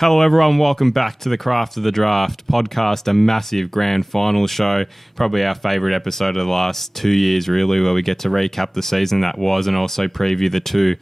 Hello, everyone. Welcome back to the Craft of the Draft podcast, a massive grand final show. Probably our favourite episode of the last two years, really, where we get to recap the season that was and also preview the two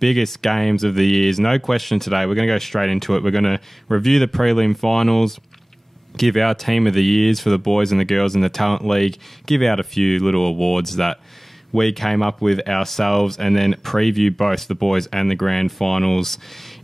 biggest games of the years. No question today. We're going to go straight into it. We're going to review the prelim finals, give our team of the years for the boys and the girls in the Talent League, give out a few little awards that we came up with ourselves, and then preview both the boys and the grand finals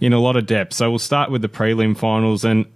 in a lot of depth. So we'll start with the prelim finals and.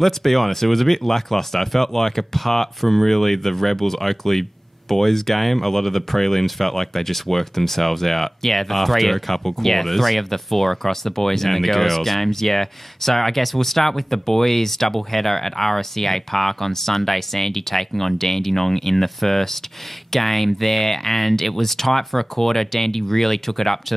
Let's be honest, it was a bit lackluster. I felt like, apart from really the Rebels Oakleigh boys game, a lot of the prelims felt like they just worked themselves out. Yeah, the after three a couple quarters. Yeah, three of the four across the boys and, And the, the girls, girls. games. Yeah, so I guess we'll start with the boys doubleheader at RSEA Park on Sunday. Sandy taking on Dandenong in the first game there, and it was tight for a quarter. Dandy really took it up to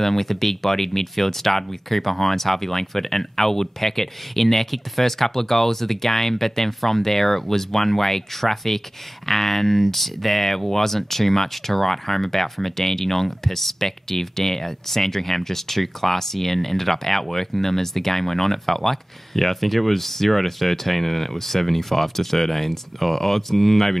them with a big-bodied midfield. Started with Cooper Hines, Harvey Langford, and Elwood Peckett in there. Kicked the first couple of goals of the game, but then from there it was one-way traffic, and there wasn't too much to write home about from a Dandenong perspective. Dan- uh, Sandringham just too classy and ended up outworking them as the game went on. It felt like. Yeah, I think it was zero to thirteen, and then it was seventy-five to thirteen, or, or maybe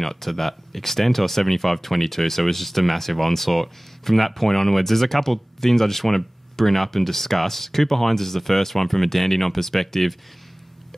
not to that extent, or 75-22, So it was just a massive onslaught from that point onwards. There's a couple things I just want to bring up and discuss. Cooper Hines is the first one from a Dandenong perspective,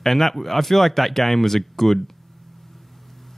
and that I feel like that game was a good,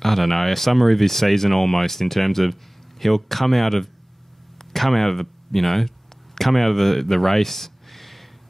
I don't know, a summary of his season almost in terms of he'll come out of, come out of the, you know, come out of the the race.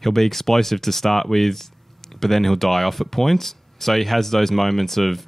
He'll be explosive to start with but then he'll die off at points. So he has those moments of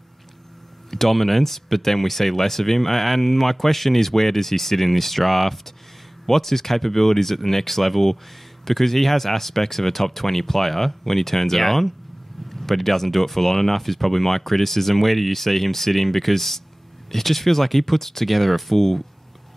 dominance, but then we see less of him. And my question is, where does he sit in this draft? What's his capabilities at the next level? Because he has aspects of a top 20 player when he turns it on, but he doesn't do it for long enough, is probably my criticism. Where do you see him sitting? Because it just feels like he puts together a full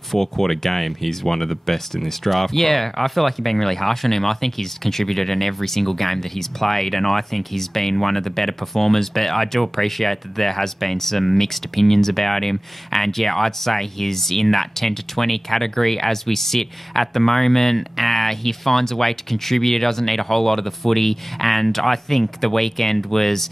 four quarter game. He's one of the best in this draft. Yeah, I feel like you're being really harsh on him. I think he's contributed in every single game that he's played, and I think he's been one of the better performers. But I do appreciate that there has been some mixed opinions about him. And yeah, I'd say he's in that 10 to 20 category as we sit at the moment. Uh, he finds a way to contribute. He doesn't need a whole lot of the footy. And I think the weekend was.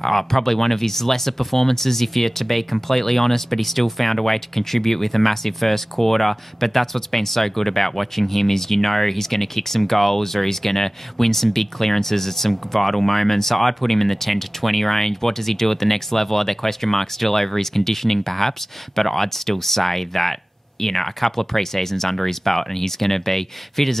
Uh, probably one of his lesser performances, if you're to be completely honest, but he still found a way to contribute with a massive first quarter. But that's what's been so good about watching him is you know he's going to kick some goals or he's going to win some big clearances at some vital moments. So I'd put him in the 10 to 20 range. What does he do at the next level? Are there question marks still over his conditioning, perhaps? But I'd still say that you know, a couple of pre-seasons under his belt and he's going to be fit as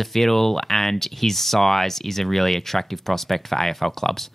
a fiddle and his size is a really attractive prospect for AFL clubs.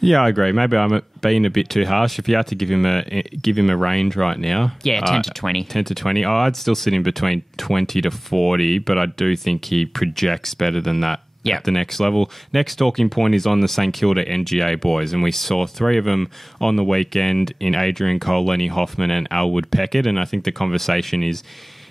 Yeah, I agree. Maybe I'm being a bit too harsh. If you had to give him a give him a range right now, Yeah, 10 uh, to 20. ten to twenty. Oh, I'd still sit in between twenty to forty, but I do think he projects better than that Yeah. at the next level. Next talking point is on the St Kilda NGA boys, and we saw three of them on the weekend in Adrian Cole, Lenny Hoffman, and Elwood Peckett. And I think the conversation is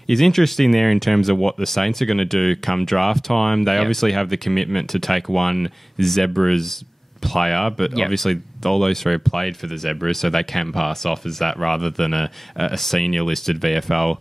is interesting there in terms of what the Saints are going to do come draft time. They Yep. obviously have the commitment to take one Zebras player, but Yep. obviously all those three played for the Zebras, so they can pass off as that rather than a, a senior listed VFL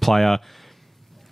player.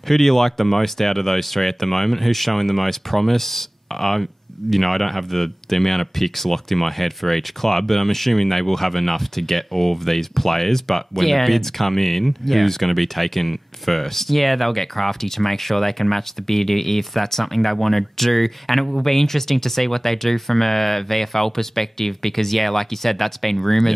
Who do you like the most out of those three at the moment? Who's showing the most promise? I, you know, I don't have the, the amount of picks locked in my head for each club, but I'm assuming they will have enough to get all of these players. But when Yeah. the bids come in, Yeah. who's going to be taken first? Yeah, they'll get crafty to make sure they can match the bid if that's something they want to do. And it will be interesting to see what they do from a VFL perspective because, yeah, like you said, that's been rumoured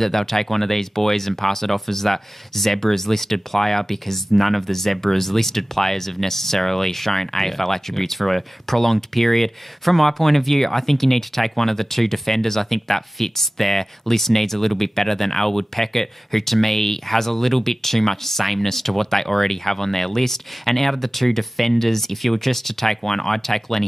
that they'll take one of these boys and pass it off as that Zebras listed player because none of the Zebras listed players have necessarily shown AFL attributes for a prolonged period. From my point of view, I think you need to take one of the two defenders. I think that fits their list needs a little bit better than Elwood Peckett, who to me has a little bit too much sameness to what they already have on their list. And out of the two defenders, if you were just to take one, I'd take Lenny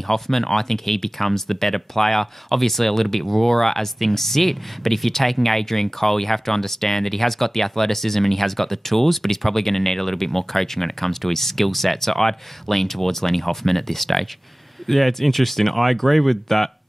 Hoffman. I think he becomes the better player. Obviously, a little bit rawer as things sit, but if you're taking Adrian Cole, you have to understand that he has got the athleticism and he has got the tools, but he's probably going to need a little bit more coaching when it comes to his skill set. So I'd lean towards Lenny Hoffman at this stage. Yeah, it's interesting. I agree with that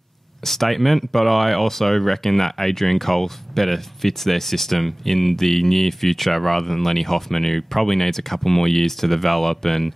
statement, but I also reckon that Adrian Cole better fits their system in the near future rather than Lenny Hoffman, who probably needs a couple more years to develop and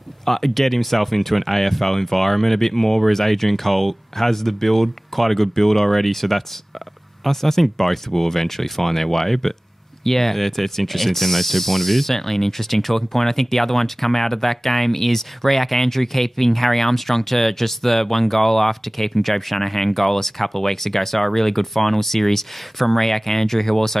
uh, get himself into an AFL environment a bit more. Whereas Adrian Cole has the build, quite a good build already. So that's, uh, I, I think both will eventually find their way. But Yeah, it's, it's interesting seeing those two point of views. Certainly an interesting talking point. I think the other one to come out of that game is Riak Andrew keeping Harry Armstrong to just the one goal after keeping Job Shanahan goalless a couple of weeks ago. So a really good final series from Riak Andrew, who also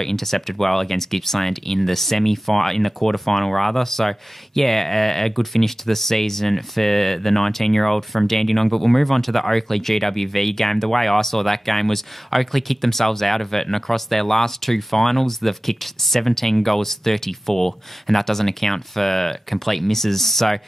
intercepted well against Gippsland in the semi in the quarter final rather. So yeah, a, a good finish to the season for the 19 year old from Dandenong. But we'll move on to the Oakleigh GWV game. The way I saw that game was Oakleigh kicked themselves out of it, and across their last two finals, they've kicked 17 goals 34 and that doesn't account for complete misses so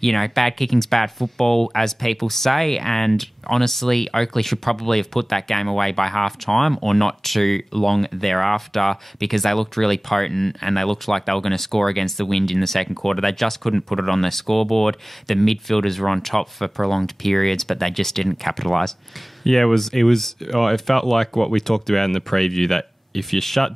you know bad kicking's bad football as people say and honestly oakleigh should probably have put that game away by half time or not too long thereafter because they looked really potent and they looked like they were going to score against the wind in the second quarter they just couldn't put it on their scoreboard the midfielders were on top for prolonged periods but they just didn't capitalize Yeah, it was. It was. Oh, it felt like what we talked about in the preview that if you shut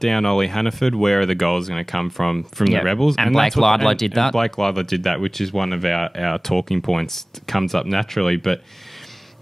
down Ollie Hannaford, where are the goals going to come from from Yep. the Rebels? And Blake that's Leidler and- did and that. Blake Leidler did that, which is one of our, our talking points comes up naturally. But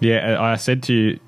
yeah, I said to you,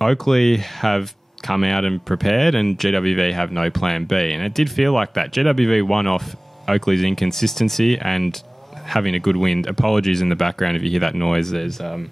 Oakleigh have come out and prepared, and GWV have no plan B. And it did feel like that. GWV won off Oakleigh's inconsistency and having a good wind. Apologies in the background if you hear that noise. There's um,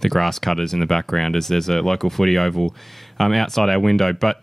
the grass cutters in the background as there's a local footy oval um, outside our window. But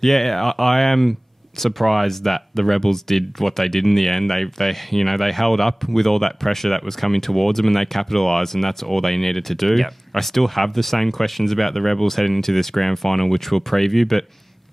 yeah, I, I am surprised that the rebels did what they did in the end. They they you know they held up with all that pressure that was coming towards them, and they capitalised, and that's all they needed to do. Yep. I still have the same questions about the rebels heading into this grand final, which we'll preview. But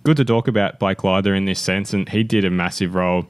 good to talk about Blake Leidler in this sense, and he did a massive role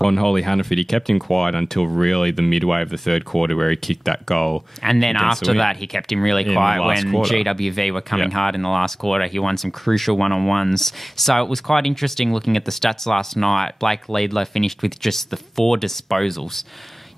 on Ollie Hannaford. He kept him quiet until really the midway of the third quarter, where he kicked that goal. And then after that, he kept him really quiet when quarter. GWV were coming Yeah. hard in the last quarter. He won some crucial one on ones. So it was quite interesting looking at the stats last night. Blake Leidler finished with just the four disposals.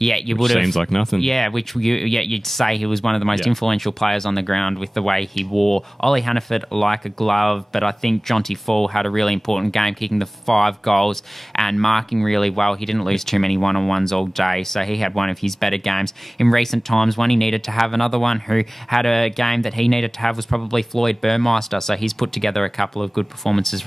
Yeah, you would have seems like nothing. Yeah, which you, yeah, you'd say he was one of the most Yeah. influential players on the ground with the way he wore Ollie Hannaford like a glove. But I think Jonty Faull had a really important game, kicking the five goals and marking really well. He didn't lose too many one on ones all day, so he had one of his better games in recent times. One he needed to have, another one who had a game that he needed to have was probably Floyd Burmeister. So he's put together a couple of good performances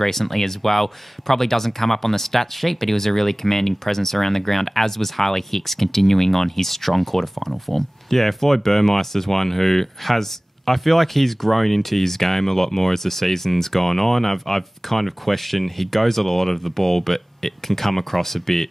recently as well. Probably doesn't come up on the stats sheet, but he was a really commanding presence around the ground, as was Harley Hicks, continuing on his strong quarterfinal form. Yeah, Floyd Burmeister's one who has. I feel like he's grown into his game a lot more as the season's gone on. I've I've kind of questioned. He goes at a lot of the ball, but it can come across a bit.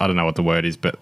I don't know what the word is, but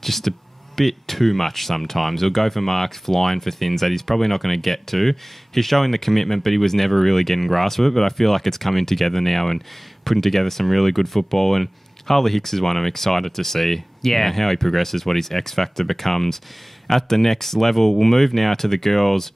just a bit too much sometimes. He'll go for marks, flying for things that he's probably not going to get to. He's showing the commitment, but he was never really getting grasp of it. But I feel like it's coming together now and putting together some really good football. And Harley Hicks is one I'm excited to see. you Yeah. know, how he progresses, what his X factor becomes at the next level. We'll move now to the girls,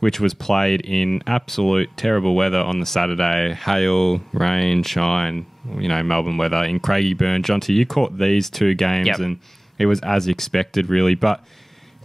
which was played in absolute terrible weather on the Saturday hail, rain, shine, you know, Melbourne weather in Craigieburn. Jonty, you caught these two games Yep. and it was as expected, really. But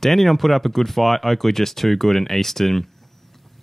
Dandenong put up a good fight. Oakleigh just too good, and Eastern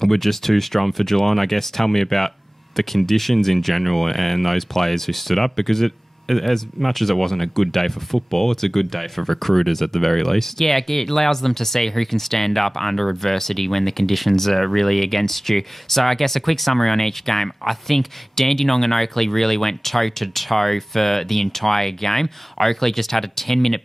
were just too strong for Geelong. I guess tell me about the conditions in general and those players who stood up because it, as much as it wasn't a good day for football, it's a good day for recruiters at the very least. Yeah, it allows them to see who can stand up under adversity when the conditions are really against you. So, I guess a quick summary on each game. I think Dandenong and Oakleigh really went toe to toe for the entire game. Oakleigh just had a 10 minute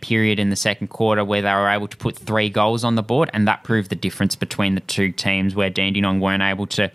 period in the second quarter where they were able to put three goals on the board, and that proved the difference between the two teams where Dandenong weren't able to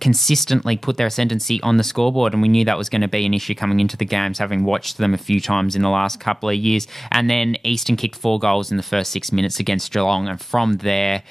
consistently put their ascendancy on the scoreboard, and we knew that was going to be an issue coming into the games, having watched them a few times in the last couple of years. And then Eastern kicked four goals in the first six minutes against Geelong, and from there,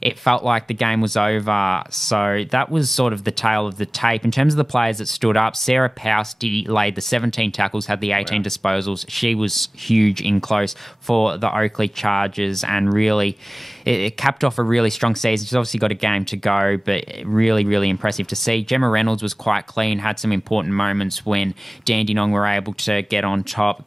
it felt like the game was over. So that was sort of the tale of the tape. In terms of the players that stood up, Sarah Pouse did, laid the 17 tackles, had the 18 disposals. She was huge in close for the Oakleigh Chargers and really it, it capped off a really strong season. She's obviously got a game to go, but really, really impressive to see. Gemma Reynolds was quite clean, had some important moments when Dandenong were able to get on top.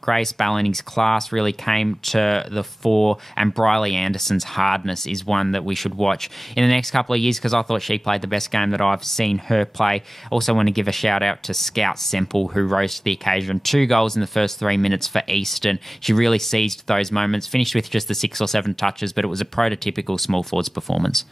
Grace Ballany's class really came to the fore, and Briley Anderson's hardness is one that we should watch in the next couple of years because I thought she played the best game that I've seen her play. Also, want to give a shout out to Scout Semple, who rose to the occasion. Two goals in the first three minutes for Eastern. She really seized those moments, finished with just the six or seven touches, but it was a prototypical small forwards performance.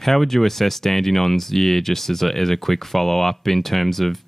How would you assess Dandenong's year just as a, as a quick follow up in terms of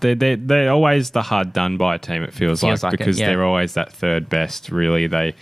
they're, they're, they're always the hard done by team, it feels, Feels like, like it, because yeah. they're always that third best, really. They,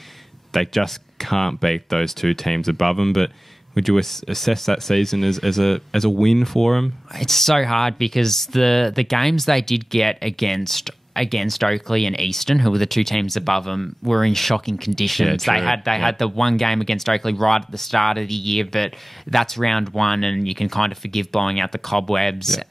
they just can't beat those two teams above them. But would you ass- assess that season as, as, a, as a win for them? It's so hard because the the games they did get against against Oakleigh and Eastern, who were the two teams above them, were in shocking conditions. Yeah, they had they Yeah. had the one game against Oakleigh right at the start of the year, but that's round one, and you can kind of forgive blowing out the cobwebs. Yeah.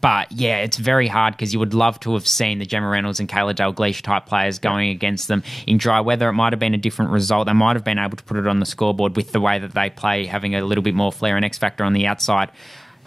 But yeah, it's very hard because you would love to have seen the Gemma Reynolds and Kayla Dalglish type players going against them in dry weather. It might have been a different result. They might have been able to put it on the scoreboard with the way that they play, having a little bit more flair and X factor on the outside.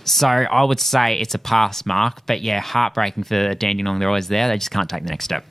So I would say it's a pass mark, but yeah, heartbreaking for Dandenong. They're always there. They just can't take the next step.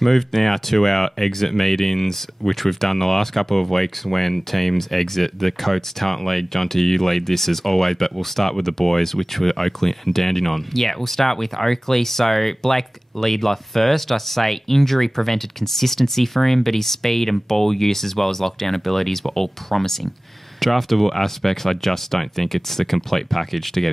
Moved now to our exit meetings, which we've done the last couple of weeks when teams exit the Coates Talent League. Jonty, you lead this as always, but we'll start with the boys, which were Oakleigh and Dandenong. Yeah, we'll start with Oakleigh. So Blake Leidler first. I say injury prevented consistency for him, but his speed and ball use as well as lockdown abilities were all promising. Draftable aspects, I just don't think it's the complete package to get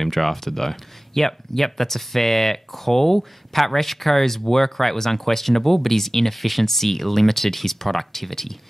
him drafted, though. Yep, yep, that's a fair call. Pat Reshko's work rate was unquestionable, but his inefficiency limited his productivity.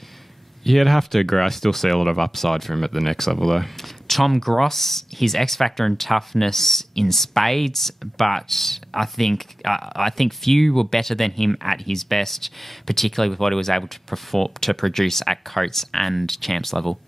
Yeah, I'd have to agree. I still see a lot of upside for him at the next level, though. Tom Gross, his X factor and toughness in spades, but I think uh, I think few were better than him at his best, particularly with what he was able to perform to produce at Coates and Champs level.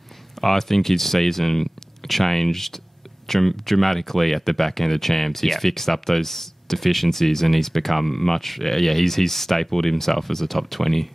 I think his season changed dram- dramatically at the back end of champs. He's Yeah. fixed up those deficiencies and he's become much. uh, Yeah, he's he's stapled himself as a top twenty.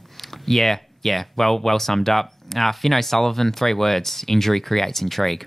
Yeah, yeah, well, well summed up. Uh, Finn O'Sullivan, three words: injury creates intrigue.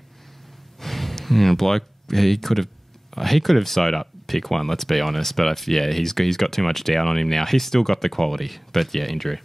You know, bloke, he could have he could have sewed up pick one. Let's be honest, but if, yeah, he's got, he's got too much down on him now. He's still got the quality, but yeah, injury.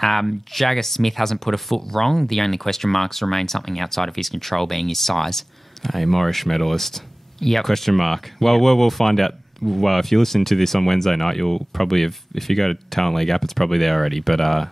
Um, Jagger Smith hasn't put a foot wrong. The only question marks remain something outside of his control, being his size. Hey, Morrish medalist. Yep. Question mark. Well, well, we'll find out. Well, if you listen to this on Wednesday night, you'll probably have. If you go to Talent League app, it's probably there already. But uh,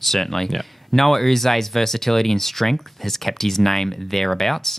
Certainly. Yeah. Noah Uze's versatility and strength has kept his name thereabouts.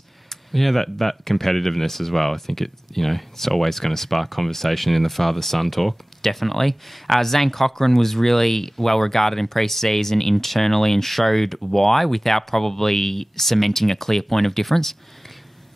yeah, that that competitiveness as well. I think it. You know, it's always going to spark conversation in the father son talk. Definitely. Uh, Zane Cochran was really well regarded in pre-season internally and showed why without probably cementing a clear point of difference.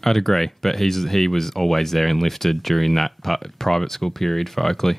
I'd agree, but he's he was always there and lifted during that private school period for Oakleigh.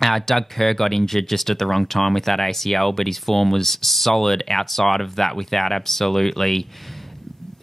Uh, Doug Kerr got injured just at the wrong time with that ACL, but his form was solid outside of that without absolutely,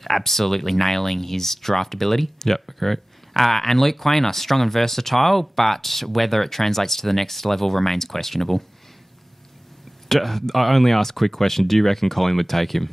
absolutely nailing his draft ability. Yep, correct. Uh, and Luke Quainer, strong and versatile, but whether it translates to the next level remains questionable. I only ask a quick question. Do you reckon Colin would take him?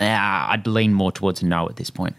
Uh, I'd lean more towards a no at this point.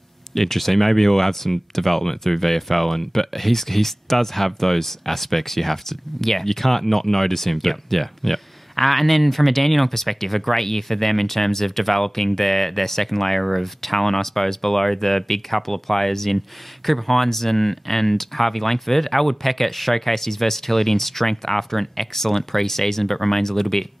Interesting. Maybe he'll have some development through VFL, and but he's he does have those aspects. You have to. Yeah. You can't not notice him. But Yep. yeah, yeah. Uh, and then from a Dandenong perspective, a great year for them in terms of developing their, their second layer of talent, I suppose, below the big couple of players in Cooper Hines and, and Harvey Langford. Elwood Peckett showcased his versatility and strength after an excellent preseason, but remains a little bit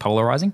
polarising.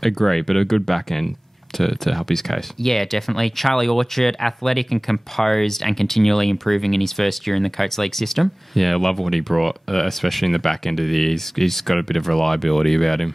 Agree, but a good back end to, to help his case. Yeah, definitely. Charlie Orchard, athletic and composed and continually improving in his first year in the Coates League system. Yeah, I love what he brought, uh, especially in the back end of the year. He's, he's got a bit of reliability about him.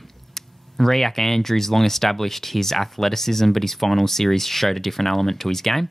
Riak Andrews long established his athleticism, but his final series showed a different element to his game.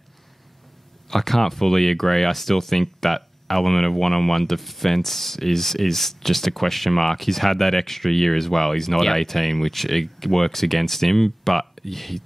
I can't fully agree. I still think that element of one-on-one defense is is just a question mark. He's had that extra year as well. He's not Yep. 18, which uh, works against him, but he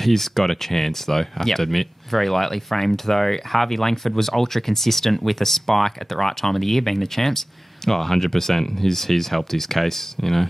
he's got a chance though. I have Yep. to admit. Very lightly framed, though. Harvey Langford was ultra consistent with a spike at the right time of the year, being the champs. Oh, 100%. He's he's helped his case, you know.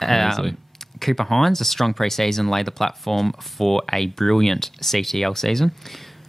Um, Cooper Hines, a strong preseason, laid the platform for a brilliant CTL season.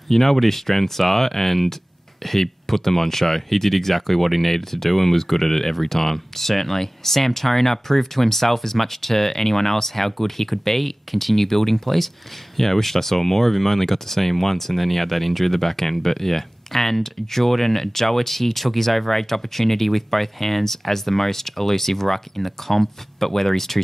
You know what his strengths are, and he put them on show. He did exactly what he needed to do and was good at it every time. Certainly. Sam Toner proved to himself as much to anyone else how good he could be. Continue building, please. Yeah, I wished I saw more of him. Only got to see him once, and then he had that injury at the back end. But yeah, and Jordan Doherty took his overage opportunity with both hands as the most elusive ruck in the comp, but whether he's too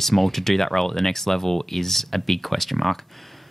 small to do that role at the next level is a big question mark.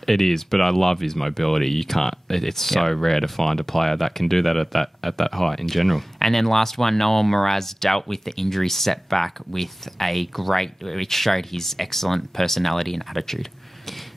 It is, but I love his mobility. You can't. It's so yeah. rare to find a player that can do that at that at that height in general. And then last one, Noel Moraz dealt with the injury setback with a great, which showed his excellent personality and attitude.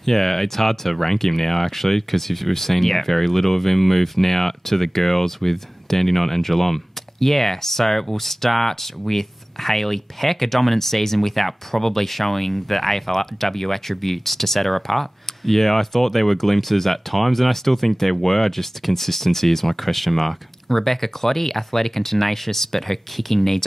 Yeah, it's hard to rank him now actually because we've seen yeah. very little of him move now to the girls with Dandenong and Geelong. Yeah, so we'll start with Hayley Peck, a dominant season without probably showing the AFLW attributes to set her apart. Yeah, I thought there were glimpses at times, and I still think there were. Just consistency is my question mark. Rebecca Cloddy, athletic and tenacious, but her kicking needs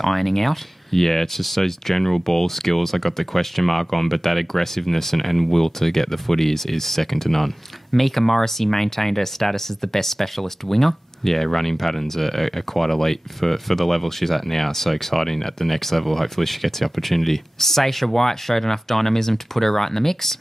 ironing out. Yeah, it's just those general ball skills I got the question mark on, but that aggressiveness and, and will to get the footy is, is second to none. Mika Morrissey maintained her status as the best specialist winger. Yeah, running patterns are, are, are, quite elite for, for the level she's at now. So exciting at the next level. Hopefully, she gets the opportunity. Saoirse White showed enough dynamism to put her right in the mix.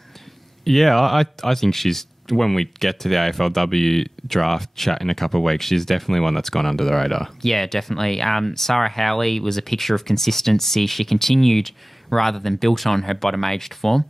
Yeah, I, I think she's when we get to the AFLW draft chat in a couple of weeks, she's definitely one that's gone under the radar. Yeah, definitely. Um, Sarah Howley was a picture of consistency. She continued rather than built on her bottom aged form.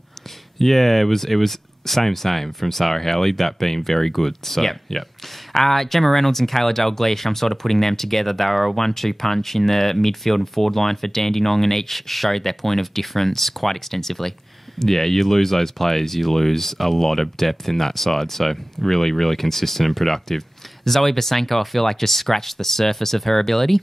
Yeah, it was it was same same from Sarah Howley. That being very good. So yep. yep. Uh, Gemma Reynolds and Kayla Dalglish, I'm sort of putting them together. They were a one-two punch in the midfield and forward line for Dandenong, and each showed their point of difference quite extensively yeah, you lose those players, you lose a lot of depth in that side. So really, really consistent and productive. Zoe Basenko, I feel like just scratched the surface of her ability.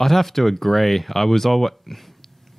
I'd have to agree. I was always.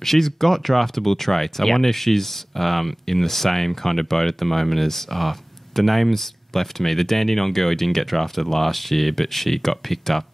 She's got draftable traits. I yep. wonder if she's um, in the same kind of boat at the moment as uh, the names left to me. The Dandenong girl who didn't get drafted last year, but she got picked up.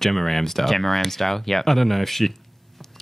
Gemma Ramsdale. Gemma Ramsdale, yeah. I don't know if she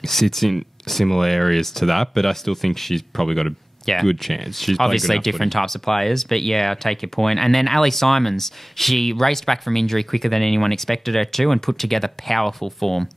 sits in similar areas to that, but I still think she's probably got a yeah. good chance. She's obviously different types of players, but yeah, I take your point. And then Ali Simons, she raced back from injury quicker than anyone expected her to, and put together powerful form.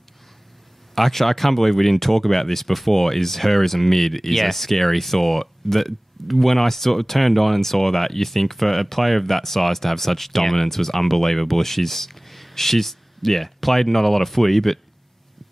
Actually, I can't believe we didn't talk about this before. Is her as a mid is yeah. a scary thought. That when I saw, turned on and saw that, you think for a player of that size to have such dominance yeah. was unbelievable. She's she's yeah played not a lot of footy, but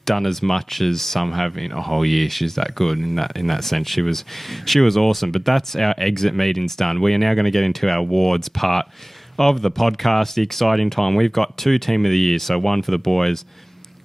done as much as some have in a whole year. She's that good in that in that sense. She was she was awesome. But that's our exit meetings done. We are now going to get into our awards part of the podcast. The exciting time. We've got two team of the year. So one for the boys,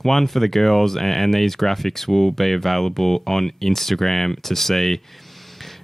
one for the girls, and, and these graphics will be available on Instagram to see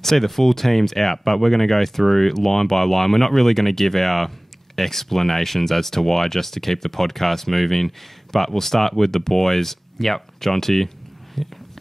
see the full teams out. But we're going to go through line by line. We're not really going to give our explanations as to why, just to keep the podcast moving. But we'll start with the boys. Yep. Jonty,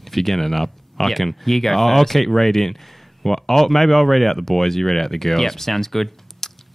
if you're getting up, I yep. can. You go. I'll, I'll keep reading. Well, I'll, maybe I'll read out the boys. You read out the girls. Yep, sounds good.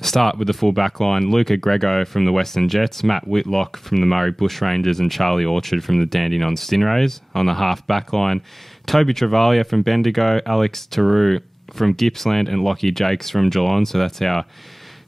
Start with the full back line. Luca Grego from the Western Jets, Matt Whitlock from the Murray Bushrangers, and Charlie Orchard from the Dandenong Stingrays. On the half back line, Toby Travaglia from Bendigo, Alex Taru from Gippsland, and Lockie Jakes from Geelong. So that's our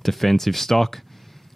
defensive stock.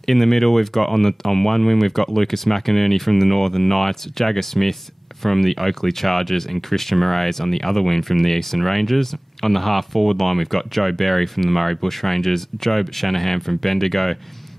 In the middle, we've got on the on one wing, we've got Lucas McInerney from the Northern Knights, Jagger Smith from the Oakleigh Chargers, and Christian Moraes on the other wing from the Eastern Rangers. On the half forward line, we've got Joe Berry from the Murray Bush Rangers, Job Shanahan from Bendigo,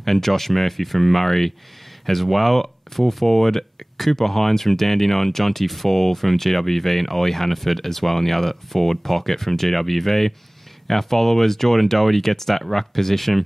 and Josh Murphy from Murray as well. Full forward, Cooper Hines from Dandenong, Jonty Faull from GWV, and Ollie Hannaford as well in the other forward pocket from GWV. Our followers, Jordan Doherty gets that ruck position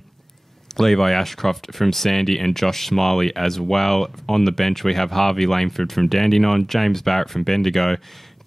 Levi Ashcroft from Sandy and Josh Smillie as well. On the bench, we have Harvey Langford from Dandenong, James Barrett from Bendigo,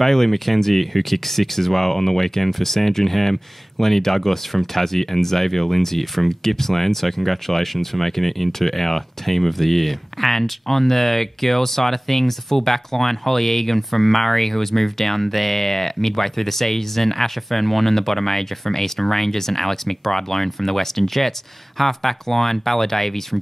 Bailey McKenzie, who kicked six as well on the weekend for Sandringham, Lenny Douglas from Tassie, and Xavier Lindsay from Gippsland. So, congratulations for making it into our team of the year. And on the girls' side of things, the full back line, Holly Egan from Murray, who was moved down there midway through the season, Asher Fernwannon, the bottom major from Eastern Rangers, and Alex McBride loan from the Western Jets. Half back line, Bella Davies from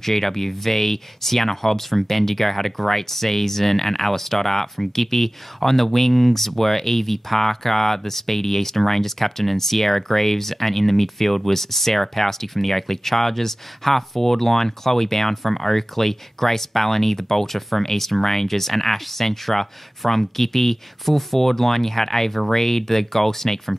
GWV, Sienna Hobbs from Bendigo had a great season, and Alice Stoddart from Gippy. On the wings, were Evie Parker, the speedy Eastern Rangers captain, and Sierra And in the midfield was Sarah Pousty from the Oakleigh Chargers. Half forward line, Chloe Bound from Oakleigh, Grace Ballany, the bolter from Eastern Rangers, and Ash Centra from Gippy. Full forward line, you had Ava Reid, the goal sneak from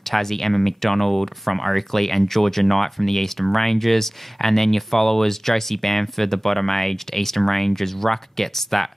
Tassie, Emma McDonald from Oakleigh, and Georgia Knight from the Eastern Rangers. And then your followers, Josie Bamford, the bottom aged Eastern Rangers ruck, gets that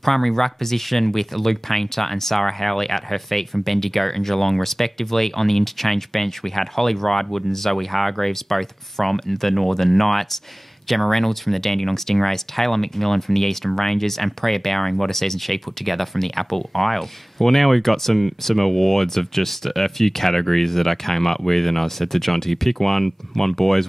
primary ruck position with Luke Painter and Sarah Howley at her feet from Bendigo and Geelong, respectively. On the interchange bench, we had Holly Ridewood and Zoe Hargreaves, both from the Northern Knights. Gemma Reynolds from the Dandenong Stingrays, Taylor McMillan from the Eastern Rangers, and Priya Bowering, what a season she put together from the Apple Isle. Well, now we've got some some awards of just a few categories that I came up with, and I said to John, "To pick one, one boys,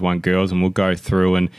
one girls, and we'll go through and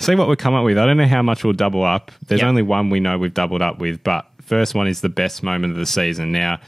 see what we come up with." I don't know how much we'll double up. There's Yep. only one we know we've doubled up with, but first one is the best moment of the season. Now,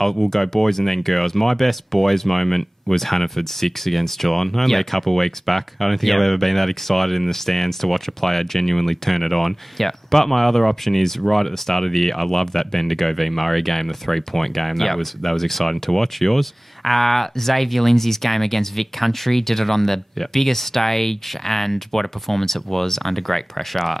I'll, we'll go boys and then girls. My best boys moment was Hannaford six against Geelong, only Yep. a couple of weeks back. I don't think I've ever been that excited in the stands to watch a player genuinely turn it on. Yeah. But my other option is right at the start of the year. I love that Bendigo v Murray game, the three point game. That Yep. was that was exciting to watch. Yours? Uh, Xavier Lindsay's game against Vic Country did it on the Yep. biggest stage, and what a performance it was under great pressure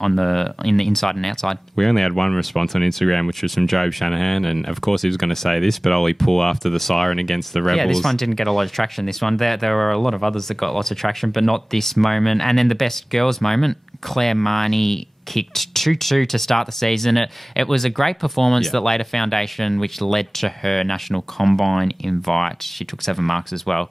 on the in the inside and outside. We only had one response on Instagram, which was from Job Shanahan, and of course he was going to say this, but Ollie pull after the siren against the Rebels. Yeah, this one didn't get a lot of traction. This one, there there were a lot of others that got lots of traction, but not this moment. And then the best girls moment, Claire Marnie kicked 2-2 to start the season. It, it was a great performance Yeah. that laid a foundation which led to her national combine invite. She took seven marks as well.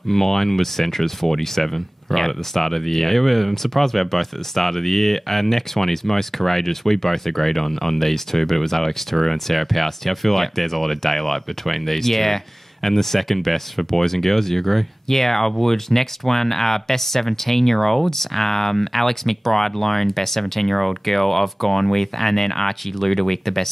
Mine was Centra's 47 right Yeah. at the start of the year. Yeah. I'm surprised we have both at the start of the year. Our next one is most courageous. We both agreed on on these two, but it was Alex Taru and Sarah Pousty. I feel like Yeah. there's a lot of daylight between these Yeah. two. And the second best for boys and girls, do you agree? Yeah, I would. Next one, uh, best 17 year olds. Um, Alex McBride Lone, best 17 year old girl, I've gone with. And then Archie Ludowyke, the best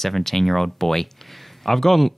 17 year old boy. I've gone.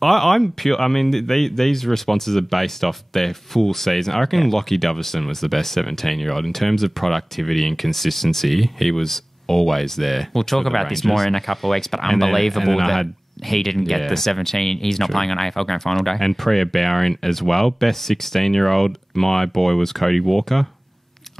I, I'm pure. I mean, they, these responses are based off their full season. I reckon Yeah. Lockie Doverson was the best 17 year old in terms of productivity and consistency. He was always there. We'll talk about this more in a couple of weeks, but And unbelievable and then that had- he didn't get Yeah. the 17. He's not True. playing on AFL Grand Final day. and Priya Bowring as well. Best 16 year old. My boy was Cody Walker.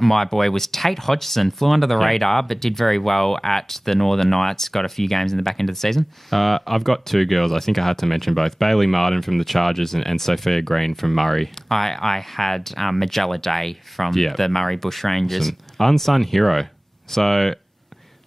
My boy was Tate Hodgson, flew under the Yeah. radar, but did very well at the Northern Knights. Got a few games in the back end of the season. Uh, I've got two girls. I think I had to mention both Bailey Martin from the Chargers and, and Sophia Green from Murray. I, I had um, Magella Day from Yeah. the Murray Bush Rangers. An unsung hero. So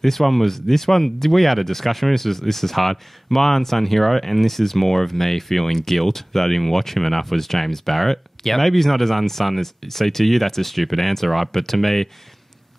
this one was this one we had a discussion. This is this is hard. My unsung hero, and this is more of me feeling guilt that I didn't watch him enough. Was James Barrett? Yep. Maybe he's not as unsung as. See, to you that's a stupid answer, right? But to me,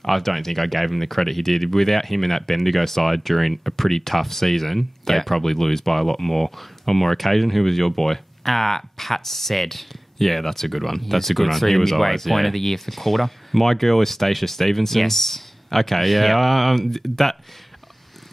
I don't think I gave him the credit he did. Without him in that Bendigo side during a pretty tough season, they'd Yeah. probably lose by a lot more on more occasion. Who was your boy? Uh, Pat said Yeah, that's a good one. he that's a good one. Through He was midway always point yeah. of the year for quarter. My girl is Stacia Stevenson. Yes. Okay, yeah, um, that,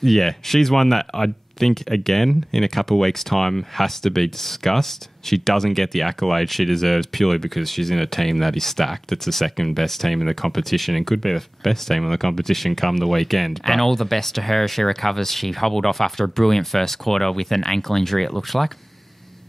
yeah, she's one that I think again in a couple of weeks' time has to be discussed. She doesn't get the accolade she deserves purely because she's in a team that is stacked. It's the second best team in the competition and could be the best team in the competition come the weekend. But And all the best to her. as She recovers. She hobbled off after a brilliant first quarter with an ankle injury, it looked like.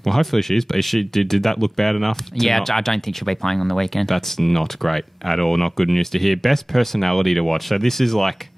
well, hopefully she is. But is she did, did that look bad enough? Yeah, not- I don't think she'll be playing on the weekend. that's not great at all. Not good news to hear. Best personality to watch. So this is like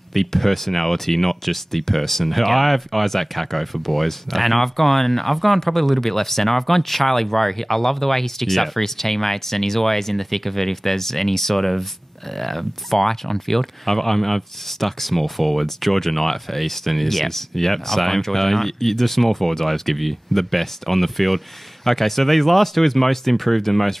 the personality, not just the person. Yeah. I have Isaac Kako for boys. I and I've gone, I've gone probably a little bit left center. I've gone Charlie Rowe. He- I love the way he sticks Yeah. up for his teammates, and he's always in the thick of it if there's any sort of uh, fight on field. I've, I'm, I've stuck small forwards. Georgia Knight for Eastern is, Yep. is yep, I've same. Uh, Knight. y- y- the small forwards I always give you the best on the field. Okay, so these last two is most improved and most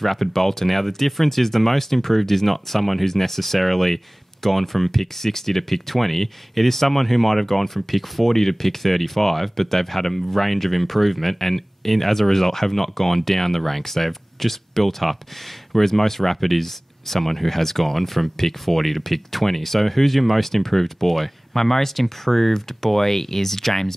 rapid bolter. Now the difference is the most improved is not someone who's necessarily gone from pick 60 to pick 20. It is someone who might have gone from pick 40 to pick 35, but they've had a range of improvement and in, as a result have not gone down the ranks. They've just built up. Whereas most rapid is someone who has gone from pick 40 to pick 20. So who's your most improved boy? My most improved boy is James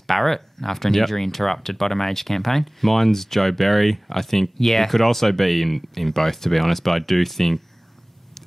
Barrett after an Yep. injury interrupted bottom age campaign. Mine's Joe Berry. I think Yeah. it could also be in, in both, to be honest, but I do think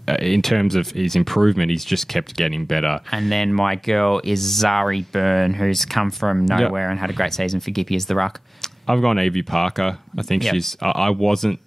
uh, in terms of his improvement, he's just kept getting better. And then my girl is Zari Byrne, who's come from nowhere yep. and had a great season for Gippy as the ruck. I've gone Evie Parker. I think yep. she's. I, I wasn't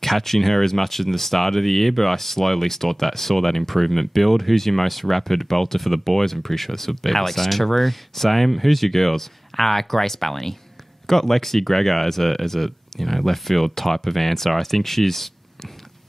catching her as much in the start of the year, but I slowly thought that saw that improvement build. Who's your most rapid bolter for the boys? I'm pretty sure this would be Alex the same. Taru. Same. Who's your girls? Uh, Grace Ballany. Got Lexi Gregor as a as a you know left field type of answer. I think she's.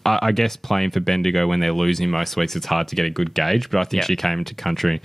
I, I guess playing for Bendigo when they're losing most weeks, it's hard to get a good gauge. But I think yep. she came into country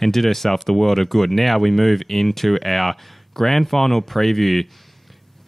and did herself the world of good. Now we move into our grand final preview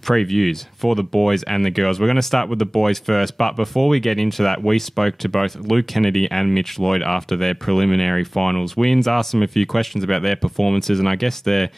previews for the boys and the girls. We're going to start with the boys first, but before we get into that, we spoke to both Luke Kennedy and Mitch Lloyd after their preliminary finals wins, asked them a few questions about their performances, and I guess their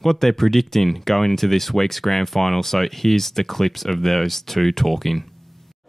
what they're predicting going into this week's grand final. So here's the clips of those two talking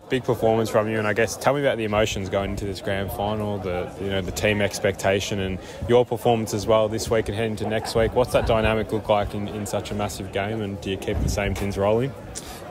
big performance from you, and I guess tell me about the emotions going into this grand final, the you know the team expectation, and your performance as well this week and heading to next week. What's that dynamic look like in, in such a massive game, and do you keep the same things rolling?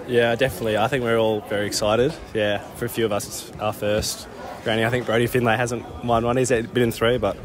Yeah, definitely. I think we're all very excited. Yeah, for a few of us, it's our first granny. I think Brody Finlay hasn't won one. He's been in three, but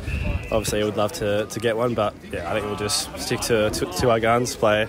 obviously he would love to, to get one. But yeah, I think we'll just stick to, to, to our guns, play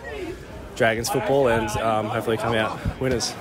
Dragons football, and um, hopefully come out winners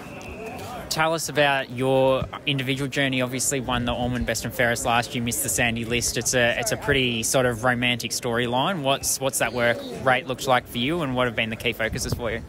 tell us about your individual journey. Obviously, won the Ormond Best and Fairest last year, missed the Sandy list. It's a it's a pretty sort of romantic storyline. What's what's that work rate looked like for you, and what have been the key focuses for you?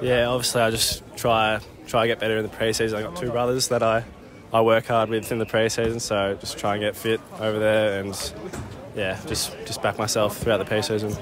Yeah, obviously, I just try try to get better in the pre-season. I got two brothers that I I work hard with in the pre-season, so just try and get fit over there, and yeah, just just back myself throughout the pre-season.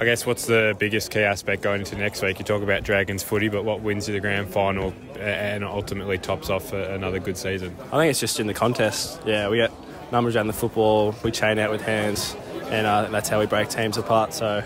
I guess what's the biggest key aspect going into next week? You talk about Dragons footy, but what wins you the grand final and ultimately tops off another good season? I think it's just in the contest. Yeah, we get numbers around the football, we chain out with hands, and uh, that's how we break teams apart. So,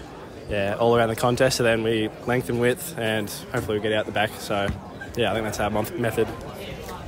yeah, all around the contest, and then we lengthen width, and hopefully we get out the back. So, yeah, I think that's our method.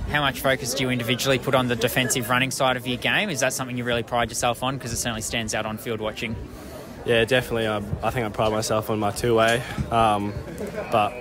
How much focus do you individually put on the defensive running side of your game? Is that something you really pride yourself on? Because it certainly stands out on field watching. Yeah, definitely. Um, I think I pride myself on my two way. Um, but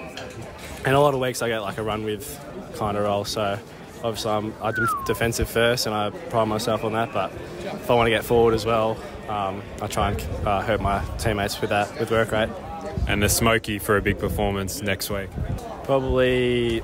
in a lot of weeks, I get like a run with kind of role. So obviously, I'm, I'm defensive first and I pride myself on that. But if I want to get forward as well, um, I try and uh, hurt my teammates with that, with work rate. And the smoky for a big performance next week? Probably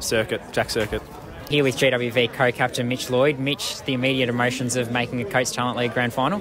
Circuit, Jack Circuit. Here with GWV co-captain Mitch Lloyd. Mitch, the immediate emotions of making a Coates Talent League grand final.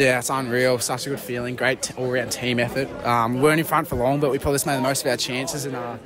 Yeah, it's unreal. Such a good feeling. Great all round team effort. Um, we weren't in front for long, but we probably just made the most of our chances and uh,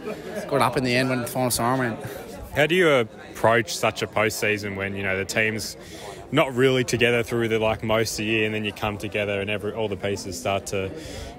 got up in the end when the final siren went. How do you approach such a postseason when you know the team's not really together through the like most of the year, and then you come together and every all the pieces start to,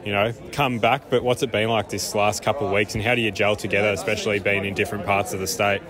you know, come back. But what's it been like this last couple of weeks, and how do you gel together, especially being in different parts of the state?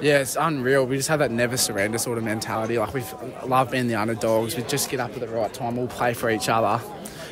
Yeah, it's unreal. We just have that never surrender sort of mentality. Like we love being the underdogs. We just get up at the right time. We'll play for each other,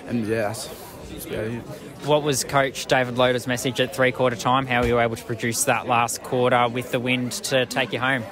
and yeah. What was Coach David Loader's message at three quarter time? How were you able to produce that last quarter with the wind to take you home?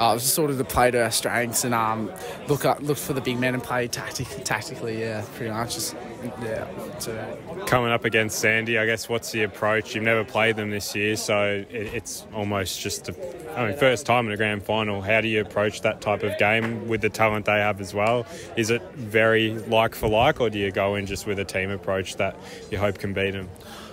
Uh, it was just sort of to play to our strengths and um, look up, look for the big men and play tactic- tactically. Yeah, pretty much. Just, yeah. So. Coming up against Sandy, I guess what's the approach? You've never played them this year, so it, it's almost just a, I mean, first time in a grand final. How do you approach that type of game with the talent they have as well? Is it very like for like, or do you go in just with a team approach that you hope can beat them?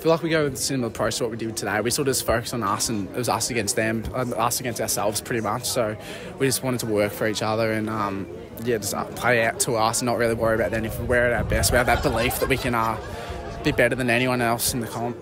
I feel like we go with a similar approach to what we did today. We sort of just focused on us and it was us against them, us against ourselves pretty much. So we just wanted to work for each other and um, yeah, just uh, play out to us and not really worry about them. If we're at our best, we have that belief that we can uh, be better than anyone else in the comp.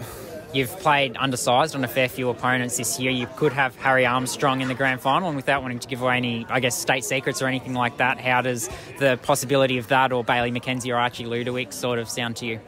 You've played undersized on a fair few opponents this year. You could have Harry Armstrong in the grand final, and without wanting to give away any, I guess, state secrets or anything like that, how does the possibility of that or Bailey McKenzie or Archie Ludowyke sort of sound to you?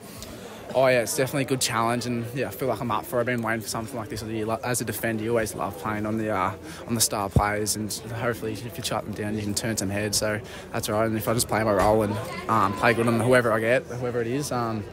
Oh yeah, it's definitely a good challenge, and yeah, I feel like I'm up for it. I've been waiting for something like this all year. As a defender, you always love playing on the uh, on the star players, and hopefully, if you shut them down, you can turn some heads. So that's all right. And if I just play my role and um, play good on whoever I get, whoever it is, um,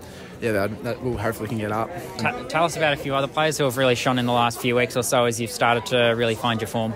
yeah, that, that will hopefully can get up. T- tell us about a few other players who have really shone in the last few weeks or so as you've started to really find your form.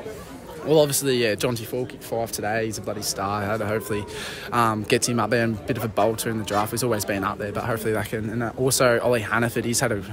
Well, obviously, yeah, Jonty Faull kicked five today. He's a bloody star. That hopefully um, gets him up there and a bit of a bolter in the draft. He's always been up there, but hopefully that can. And uh, also, Ollie Hannaford, he's had a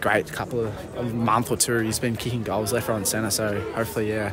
great couple of a month or two. He's been kicking goals left, right, and centre. So hopefully, yeah,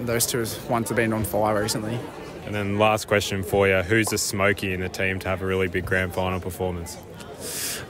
those two ones have been on fire recently. And then last question for you: Who's the smoky in the team to have a really big grand final performance?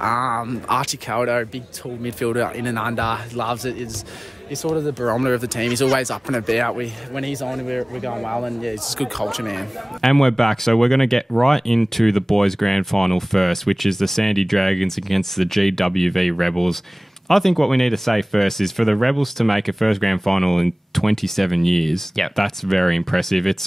Um, Archie Caldo, big tall midfielder in and under, loves it. Is he's sort of the barometer of the team. He's always up and about. We when he's on, we're, we're going well, and yeah, he's just a good culture man. And we're back, so we're going to get right into the boys' grand final first, which is the Sandy Dragons against the GWV Rebels. I think what we need to say first is for the Rebels to make a first grand final in 27 years. Yep. that's very impressive. It's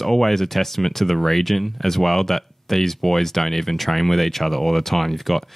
always a testament to the region as well that these boys don't even train with each other all the time. You've got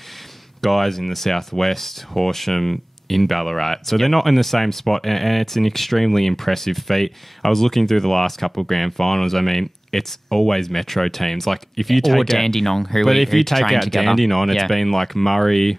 guys in the southwest, Horsham, in Ballarat. So they're not in the same spot, and, it's an extremely impressive feat. I was looking through the last couple of grand finals. I mean, it's always metro teams. Like if you take Or out- Dandenong, who but we- if you take out together. Dandenong, it's Yeah. been like Murray.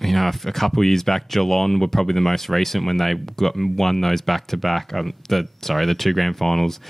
You know, a couple of years back, Geelong were probably the most recent when they got won those back to back. The sorry, the two grand finals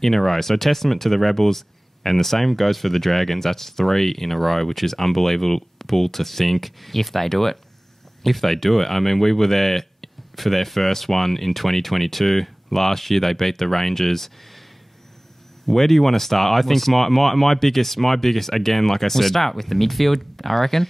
in a row. So testament to the Rebels, and the same goes for the Dragons. That's three in a row, which is unbelievable to think if they do it. If they do it. I mean, we were there for their first one in 2022. Last year, they beat the Rangers. Where do you want to start? I think my, my, my biggest my biggest again, like I We'll said, start with the midfield, I reckon.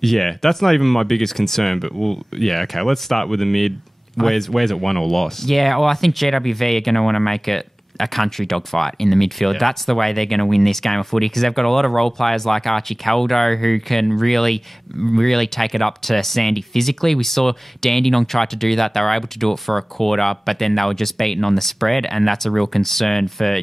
yeah, that's not even my biggest concern. But we'll yeah, okay. Let's start with the mid. Where's where's it won or lost? Yeah, well, I think GWV are going to want to make it a country dogfight in the midfield. Yeah. That's the way they're going to win this game of footy because they've got a lot of role players like Archie Caldo who can really, really take it up to Sandy physically. We saw Dandenong try to do that. They were able to do it for a quarter, but then they were just beaten on the spread, and that's a real concern for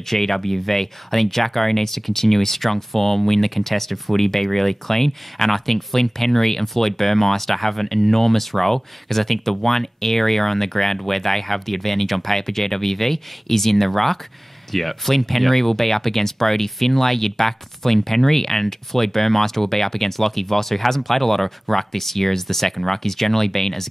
GWV. I think Jacko needs to continue his strong form, win the contested footy, be really clean, and I think Flynn Penry and Floyd Burmeister have an enormous role because I think the one area on the ground where they have the advantage on paper, GWV, is in the ruck. Yeah, Flynn Penry Yeah. will be up against Brody Finlay. You'd back Flynn Penry, and Floyd Burmeister will be up against Lockie Voss, who hasn't played a lot of ruck this year as the second ruck. He's generally been as a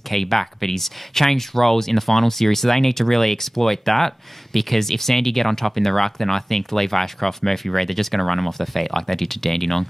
key back, but he's changed roles in the final series, so they need to really exploit that. Because if Sandy get on top in the ruck, then I think Levi Ashcroft, Murphy Reid, they're just going to run them off their feet like they did to Dandenong.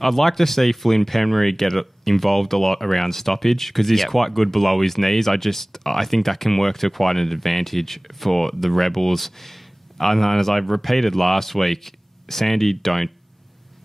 I'd like to see Flynn Penry get uh, involved a lot around stoppage because he's Yep. quite good below his knees. I just I think that can work to quite an advantage for the Rebels. And as I repeated last week, Sandy don't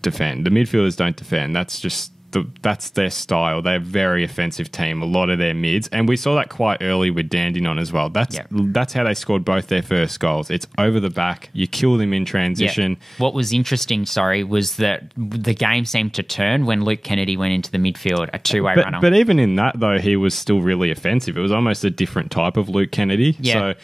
defend. The midfielders don't defend. That's just the, that's their style. They're a very offensive team. A lot of their mids, and we saw that quite early with Dandenong as well. That's Yep. that's how they scored both their first goals. It's over the back. You kill them in transition. Yeah. What was interesting, sorry, was that the game seemed to turn when Luke Kennedy went into the midfield, a two way But, runner. but even in that, though, he was still really offensive. It was almost a different type of Luke Kennedy. Yeah. So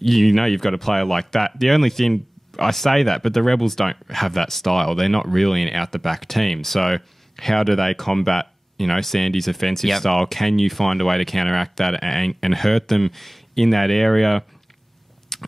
you know you've got a player like that. The only thing I say that, but the Rebels don't have that style. They're not really an out the back team. So how do they combat? You know Sandy's offensive Yep. style. Can you find a way to counteract that and, and hurt them in that area?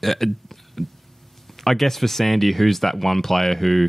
Uh, I guess for Sandy, who's that one player who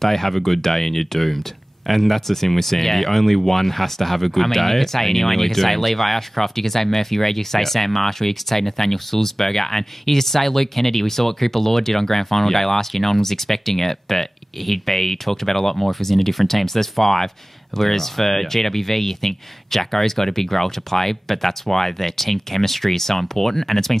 they have a good day and you're doomed. And that's the thing with Sandy. Yeah. Only one has to have a good day. I mean, day. you could say anyone. You could say. Levi Ashcroft. You could say Murphy Reid. You could say Yeah. Sam Marshall. You could say Nathaniel Sulzberger. And you could say Luke Kennedy. We saw what Cooper Lord did on Grand Final Yeah. Day last year. No one was expecting it, but he'd be talked about a lot more if he was in a different team. So there's five. Whereas for yeah. GWV, you think Jacko's got a big role to play, but that's why their team chemistry is so important. And it's been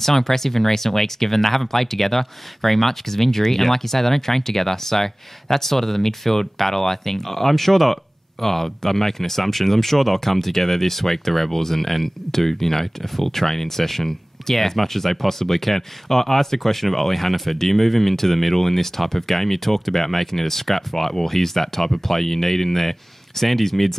so impressive in recent weeks, given they haven't played together very much because of injury. And like you say, they don't train together. So that's sort of the midfield battle, I think. I'm sure they'll. Oh, I'm making assumptions. I'm sure they'll come together this week, the Rebels, and, and do you know a full training session. Yeah. as much as they possibly can. I asked the question of Ollie Hannaford. Do you move him into the middle in this type of game? You talked about making it a scrap fight. Well, he's that type of player you need in there. Sandy's mids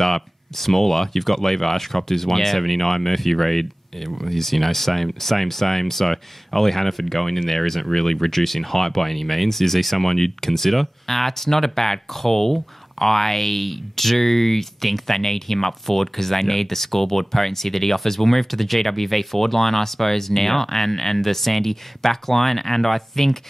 are smaller. You've got Levi Ashcroft who's 179, Murphy Reid is you know same same same. So Ollie Hannaford going in there isn't really reducing height by any means. Is he someone you'd consider? Uh, it's not a bad call. I do think they need him up forward because they need the scoreboard potency that he offers. We'll move to the GWV forward line, I suppose, now, and, and the Sandy back line. And I think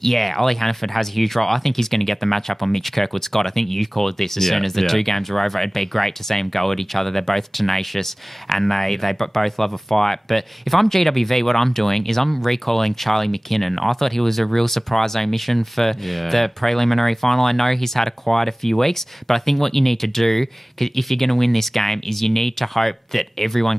yeah, Ollie Hannaford has a huge role. I think he's going to get the matchup on Mitch Kirkwood Scott. I think you called this as Yeah, soon as the yeah. two games are over. It'd be great to see them go at each other. They're both tenacious and they, they b- both love a fight. But if I'm GWV, what I'm doing is I'm recalling Charlie McKinnon. I thought he was a real surprise omission for Yeah. the preliminary final. I know he's had a quite a few weeks, but I think what you need to do if you're going to win this game is you need to hope that everyone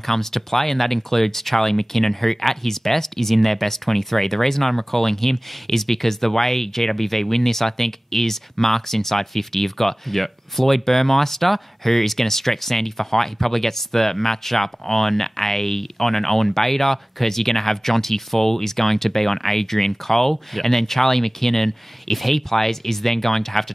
comes to play, and that includes Charlie McKinnon, who at his best is in their best 23. The reason I'm recalling him is because the way GWV win this, I think, is marks inside 50. You've got Yep. Floyd Burmeister, who is going to stretch Sandy for height. He probably gets the matchup on a on an Owen Bader because you're going to have Jonty Faull is going to be on Adrian Cole, Yep. and then Charlie McKinnon, if he plays, is then going to have to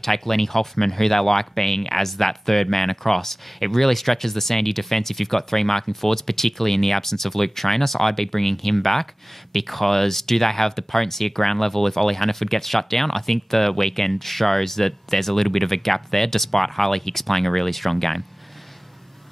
take Lenny Hoffman, who they like being as that third man across. It really stretches the Sandy defense if you've got three marking forwards, particularly in the absence of Luke Trainer. So I'd be bringing him back because do they have the potency at ground level if Ollie Hannaford gets shut down? I think the weekend shows that there's a little bit of a gap there, despite Harley Hicks playing a really strong game.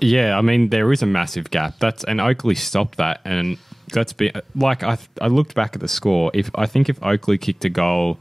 Yeah, I mean there is a massive gap. That's and Oakleigh stopped that, and that's been like I I looked back at the score. If I think if Oakleigh kicked a goal,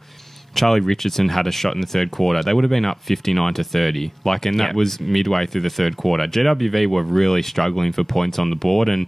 Charlie Richardson had a shot in the third quarter, they would have been up fifty nine to thirty. Like, and that Yeah. was midway through the third quarter. GWV were really struggling for points on the board, and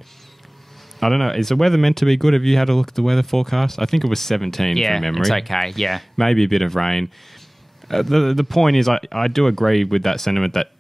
I don't know. Is the weather meant to be good? Have you had a look at the weather forecast? I think it was seventeen Yeah, from memory it's okay. Yeah, maybe a bit of rain. Uh, the the point is, I, I do agree with that sentiment that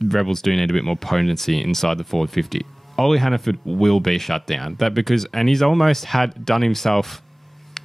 Rebels do need a bit more potency inside the forward fifty. Ollie Hannaford will be shut down. That because and he's almost had done himself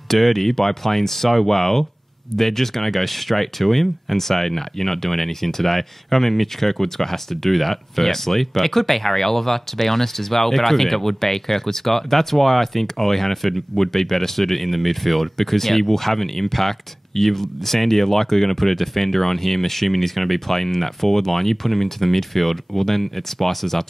dirty by playing so well. They're just going to go straight to him and say, "No, you're not doing anything today." I mean, Mitch Kirkwood Scott has to do that Yep. firstly, but it could be Harry Oliver to be honest as well, but I think be. it would be Kirkwood Scott. That's why I think Ollie Hannaford would be better suited in the midfield because he will have an impact. You've Sandy are likely going to put a defender on him, assuming he's going to be playing in that forward line. You put him into the midfield, well, then it spices up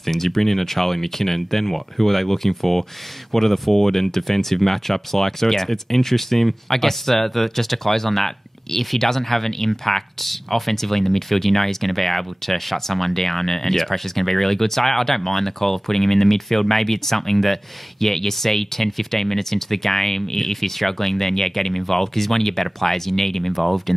things. You bring in a Charlie McKinnon, then what? Who are they looking for? What are the forward and defensive matchups like? So it's, Yeah. it's interesting. I guess the, the just to close on that, if he doesn't have an impact offensively in the midfield, you know he's going to be able to shut someone down and, and his pressure is going to be really good. So I, I don't mind the call of putting him in the midfield. Maybe it's something that, yeah, you see 10, 15 minutes into the game. I If he's struggling, then yeah, get him involved because he's one of your better players. You need him involved in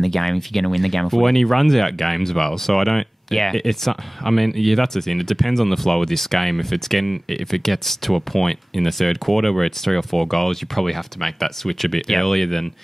the game if you're going to win the game. Of footy. when he runs out games well, so I don't. Yeah. it- it's. I mean, yeah, that's the thing. It depends on the flow of this game. If it's getting, if it gets to a point in the third quarter where it's three or four goals, you probably have to make that switch a bit Yeah. earlier than,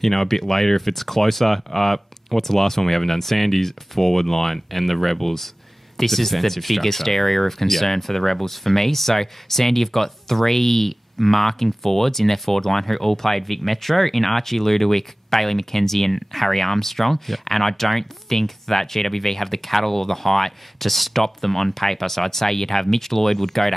you know, a bit later. If it's closer, uh, what's the last one we haven't done? Sandy's forward line and the Rebels. this is the biggest structure. area of concern for the Rebels for me. So Sandy you've got three marking forwards in their forward line who all played Vic Metro in Archie Ludowyke, Bailey McKenzie, and Harry Armstrong. Yep. And I don't think that GWV have the cattle or the height to stop them on paper. So I'd say you'd have Mitch Lloyd would go to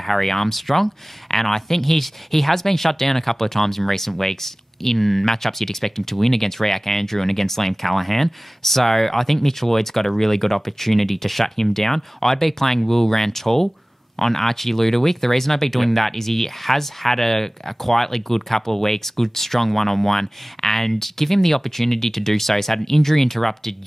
Harry Armstrong, and I think he's he has been shut down a couple of times in recent weeks in matchups you'd expect him to win against Riak Andrew and against Liam Callahan. So I think Mitch Lloyd's got a really good opportunity to shut him down. I'd be playing Will Rantoul on Archie Ludowyke. The reason I'd be doing that is he has had a, a quietly good couple of weeks, good strong one on one, and give him the opportunity to do so. He's had an injury interrupted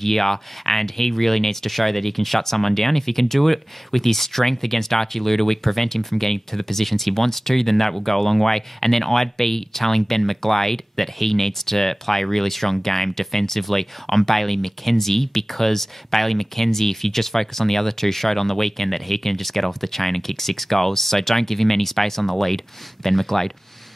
year, and he really needs to show that he can shut someone down. If he can do it with his strength against Archie Ludowyke, prevent him from getting to the positions he wants to, then that will go a long way. And then I'd be telling Ben McGlade that he needs to play a really strong game defensively on Bailey McKenzie because Bailey McKenzie, if you just focus on the other two, showed on the weekend that he can just get off the chain and kick six goals. So don't give him any space on the lead, Ben McGlade.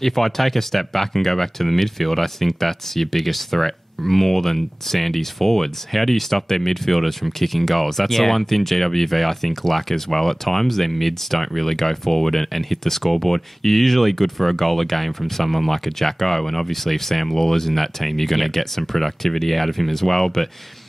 If I take a step back and go back to the midfield, I think that's your biggest threat more than Sandy's forwards. How do you stop their midfielders from kicking goals? That's the one thing GWV I think lack as well at times. Their mids don't really go forward and, and hit the scoreboard. You're usually good for a goal a game from someone like a Jack O, and obviously if Sam Lawler's in that team, you're going to Yep. get some productivity out of him as well. But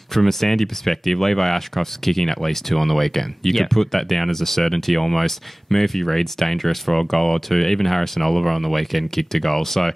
from a Sandy perspective, Levi Ashcroft's kicking at least two on the weekend. You Yep. could put that down as a certainty almost. Murphy Reid's dangerous for a goal or two. Even Harrison Oliver on the weekend kicked a goal. So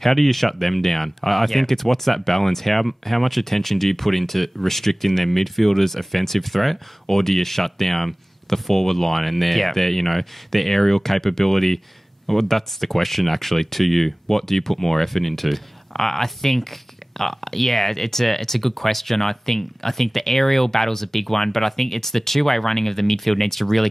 how do you shut them down? I, I think it's what's that balance? How how much attention do you put into restricting their midfielders' offensive threat, or do you shut down the forward line and their Yeah. their you know their aerial capability? Well, that's the question actually to you. What do you put more effort into? I I think Uh, yeah, it's a it's a good question. I think I think the aerial battle's a big one, but I think it's the two way running of the midfield needs to really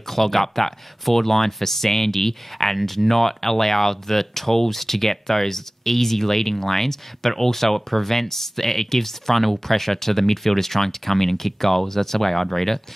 clog up that forward line for Sandy and not allow the tools to get those easy leading lanes, but also it prevents it gives frontal pressure to the midfielders trying to come in and kick goals. That's the way I'd read it.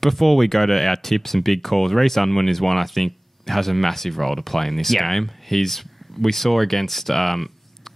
Before we go to our tips and big calls, Reese Unwin is one I think has a massive role to play in this Yeah. game. He's we saw against um,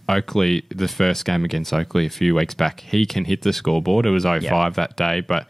Oakleigh the first game against Oakleigh a few weeks back. He can hit the scoreboard. It was 05 that day, but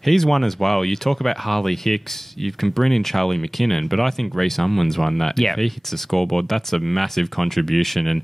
he's one as well. You talk about Harley Hicks, you can bring in Charlie McKinnon, but I think Reese Unwin's one that Yeah. if he hits the scoreboard, that's a massive contribution. And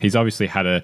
he's obviously had a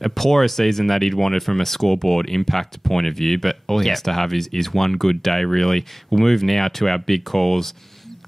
a poorer season that he'd wanted from a scoreboard impact point of view, but all he Yeah. has to have is, is one good day, really. We'll move now to our big calls.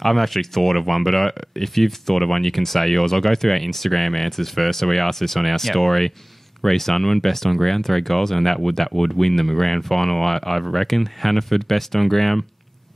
I haven't actually thought of one, but I, if you've thought of one, you can say yours. I'll go through our Instagram answers first. So we asked this on our story. Reece Unwin, best on ground, three goals, and that would that would win them the grand final, I, I reckon. Hannaford, best on ground.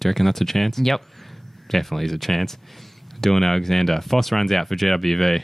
Do you reckon that's a chance? Yep. Definitely is a chance. Dylan Alexander. Foss runs out for GWV.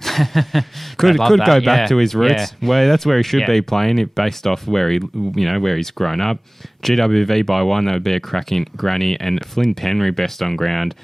Could could that, go yeah, back to his roots. Where that's where he should Yeah. be playing it based off where he you know where he's grown up. GWV by one that would be a cracking granny and Flynn Penry best on ground.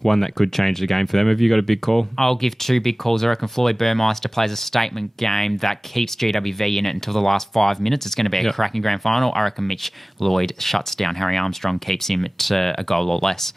One that could change the game for them. Have you got a big call? I'll give two big calls. I reckon Floyd Burmeister plays a statement game that keeps GWV in it until the last five minutes. It's going to be a Yep. cracking grand final. I reckon Mitch Lloyd shuts down Harry Armstrong, keeps him at uh, a goal or less.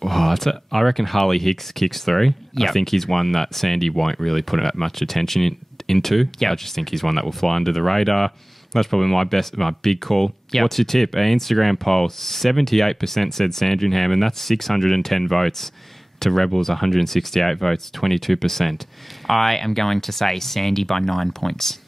Oh, a, I reckon Harley Hicks kicks three. I think he's one that Sandy won't really put that much attention in, into. Yep. I just think he's one that will fly under the radar. That's probably my best, my big call. Yep. What's your tip? Our Instagram poll: seventy-eight percent said Sandringham, and that's six hundred and ten votes to Rebels, one hundred and sixty-eight votes, twenty-two percent. I am going to say Sandy by nine points.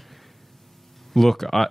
Look, I,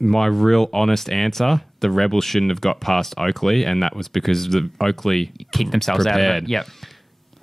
my real honest answer: the Rebels shouldn't have got past Oakleigh, and that was because the Oakleigh kicked themselves out of prepared. it. Yep.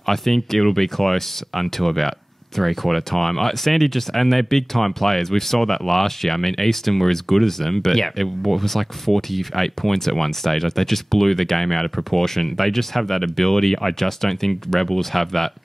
I think it'll be close until about three quarter time. I, Sandy just and they're big time players. We saw that last year. I mean, Eastern were as good as them, but Yeah. it wa- was like forty eight points at one stage. Like they just blew the game out of proportion. They just have that ability. I just don't think Rebels have that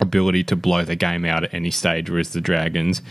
ability to blow the game out at any stage. Whereas the Dragons,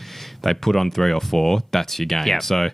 they put on three or four. That's your game. Yeah. So.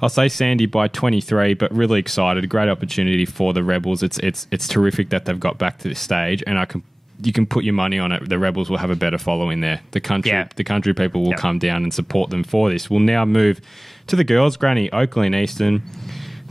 I'll say Sandy by 23, but really excited. Great opportunity for the Rebels. It's it's it's terrific that they've got back to this stage, and I can you can put your money on it. The Rebels will have a better following there. The country Yeah. the country people will Yep. come down and support them for this. We'll now move to the girls. Granny Oakleigh and Eastern,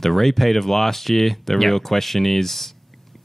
the repeat of last year. The Yep. real question is,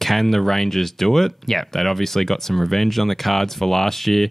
can the Rangers do it? Yeah. they'd obviously got some revenge on the cards for last year.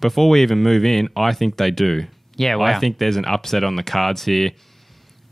Before we even move in, I think they do. Yeah, I think there's an upset on the cards here.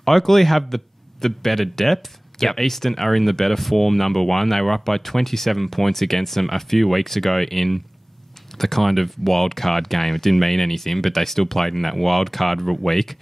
Oakleigh have the the better depth. Yep. Eastern are in the better form. Number one, they were up by 27 points against them a few weeks ago in the kind of wild card game. It didn't mean anything, but they still played in that wild card week.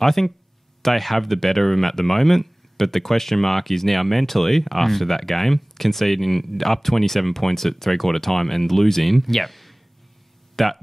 I think they have the better of them at the moment, but the question mark is now mentally after mm. that game, conceding up 27 points at three quarter time and losing Yep. that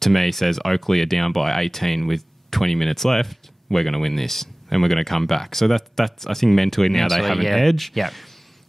to me says Oakleigh are down by 18 with 20 minutes left. We're going to win this and we're going to come back. So that that's I think mentally now they have an yeah. edge. Yep.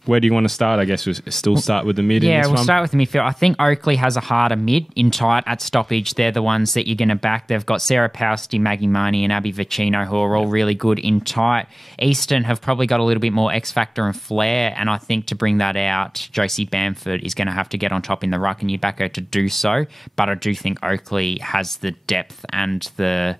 Where do you want to start? I guess we still start with the mid. in Yeah, we'll one. start with the midfield. I think Oakleigh has a harder mid in tight at stoppage. They're the ones that you're going to back. They've got Sarah Pousty, Maggie Marnie, and Abby Vicino, who are all really good in tight. Eastern have probably got a little bit more X factor and flair, and I think to bring that out, Josie Bamford is going to have to get on top in the ruck, and you'd back her to do so. But I do think Oakleigh has the depth and the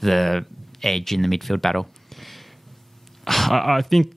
the edge in the midfield battle. I, I think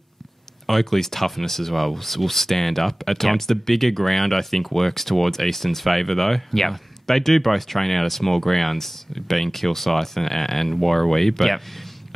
Oakleigh's toughness as well will, will stand up at times. The bigger ground I think works towards Eastern's favour though. Yeah. Uh, they do both train out of small grounds, being Kilsyth and, and Warrawee, but Yep.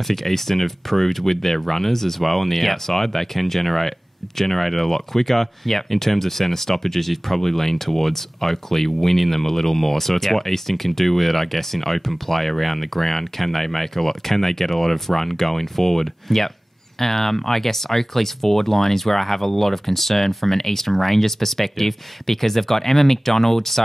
I think Eastern have proved with their runners as well on the Yep. outside they can generate generate it a lot quicker. Yep. In terms of centre stoppages, you'd probably lean towards Oakleigh winning them a little more. So it's Yep. what Eastern can do with it, I guess, in open play around the ground. Can they make a lot? Can they get a lot of run going forward? Yep. Um, I guess Oakleigh's forward line is where I have a lot of concern from an Eastern Rangers perspective because they've got Emma McDonald, so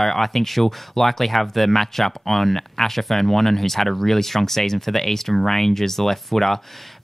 I think she'll likely have the matchup on Asha Fernwannon, who's had a really strong season for the Eastern Rangers, the left footer.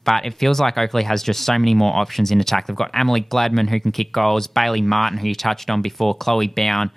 But it feels like Oakleigh has just so many more options in attack. They've got Emily Gladman, who can kick goals, Bailey Martin, who you touched on before, Chloe Bown.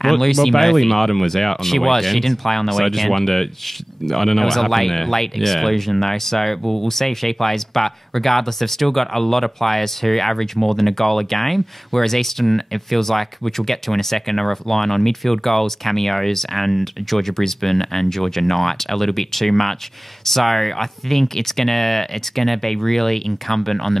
And well, Lucy well, Bailey Murphy. Martin was out on She the was. She didn't play on the weekend. so I just wonder. sh- I don't know It was a late there. late Yeah. exclusion though, so we'll, we'll see if she plays. But regardless, they've still got a lot of players who average more than a goal a game. Whereas Eastern, it feels like, which we'll get to in a second, are relying on midfield goals, cameos, and Georgia Brisbane and Georgia Knight a little bit too much. So I think it's gonna it's gonna be really incumbent on the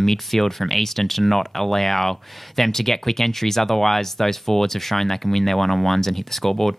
midfield from Eastern to not allow them to get quick entries. Otherwise, those forwards have shown they can win their one on ones and hit the scoreboard.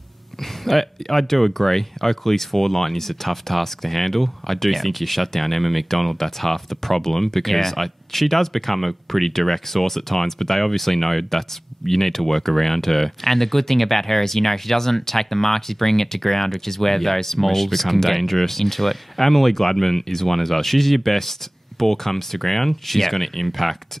I, I do agree. Oakleigh's forward line is a tough task to handle. I do Yeah. think you shut down Emma McDonald. That's half the problem because Yeah. I, she does become a pretty direct source at times, but they obviously know that's you need to work around her. And the good thing about her is, you know, she doesn't take the mark; she's bringing it to ground, which is where Yeah, those smalls become dangerous into it. Emily Gladman is one as well. She's your best ball comes to ground. She's going to impact.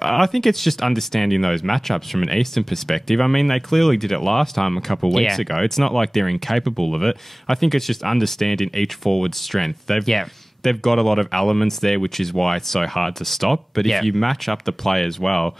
I think it's just understanding those matchups from an Eastern perspective. I mean, they clearly did it last time a couple of weeks Yeah. ago. It's not like they're incapable of it. I think it's just understanding each forward's strength. They've Yeah. they've got a lot of elements there, which is why it's so hard to stop. But if Yeah. you match up the play as well,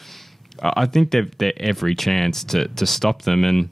I I think they've they're every chance to to stop them. And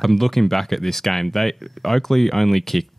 I'm looking back at this game. They Oakleigh only kicked.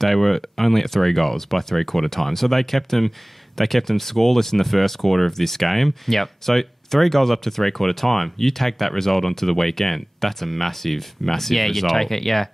They were only at three goals by three quarter time, so they kept them. They kept them scoreless in the first quarter of this game. Yep. So three goals up to three quarter time. You take that result onto the weekend. That's a massive, massive yeah, result. you take it, yeah.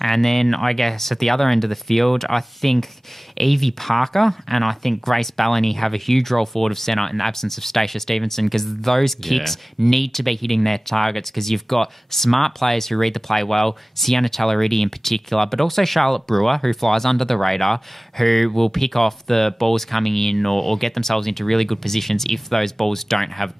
And then I guess at the other end of the field, I think Evie Parker and I think Grace Ballany have a huge role forward of centre in the absence of Stacia Stevenson because those kicks need to be hitting their targets because you've got smart players who read the play well, Sienna Talleridi in particular, but also Charlotte Brewer who flies under the radar, who will pick off the balls coming in or, or get themselves into really good positions if those balls don't have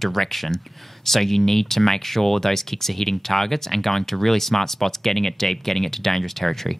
direction. So you need to make sure those kicks are hitting targets and going to really smart spots, getting it deep, getting it to dangerous territory.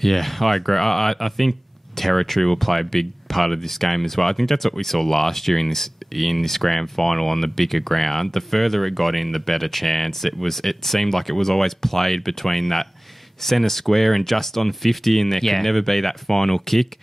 Yeah, I agree. I, I, think territory will play a big part of this game as well. I think that's what we saw last year in this in this grand final on the bigger ground. The further it got in, the better chance. It was. It seemed like it was always played between that centre square and just on fifty, and there Yeah. could never be that final kick.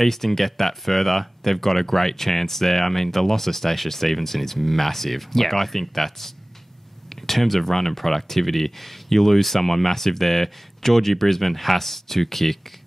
Eastern get that further. They've got a great chance there. I mean, the loss of Stacia Stevenson is massive. Like, Yeah. I think that's in terms of run and productivity, you lose someone massive there. Georgie Brisbane has to kick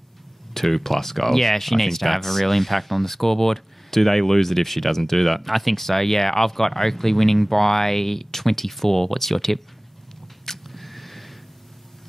two plus goals. Yeah, she I needs to have a real impact on the scoreboard. Do they lose it if she doesn't do that? I think so, yeah. I've got Oakleigh winning by 24. What's your tip?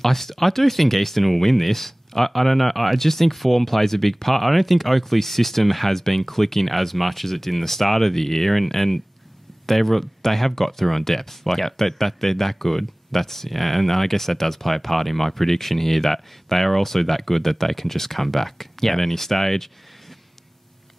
I, st- I do think Eastern will win this. I, I don't know. I just think form plays a big part. I don't think Oakleigh's system has been clicking as much as it did in the start of the year, and, and they re- they have got through on depth. Like Yep. that, that they're that good. That's yeah, and I guess that does play a part in my prediction here that they are also that good that they can just come back Yep. at any stage.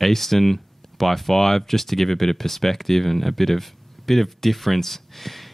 Eastern by five, just to give a bit of perspective and a bit of bit of difference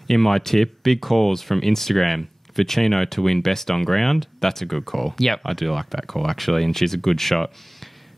in my tip. Big calls from Instagram. Vicino to win best on ground. That's a good call. Yep. I do like that call actually, and she's a good shot.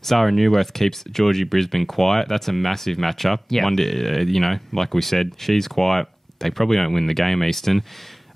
Zara Newworth keeps Georgie Brisbane quiet. That's a massive matchup. Yep. One, uh, you know, like we said, she's quiet. They probably don't win the game, Eastern.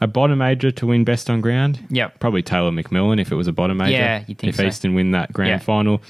A bottom major to win best on ground. Yep. Probably Taylor McMillan if it was a bottom major. Yeah, you'd think if so. Eastern win that grand Yeah. final.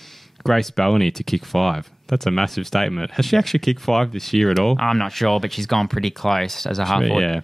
Grace Bellany to kick five. That's a massive statement. Has she actually kicked five this year at all? I'm not sure, but she's gone pretty close as a half-forward. yeah.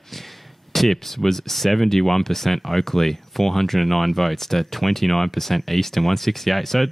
Tips was 71% Oakleigh, 409 votes to 29% Eastern, 168. So,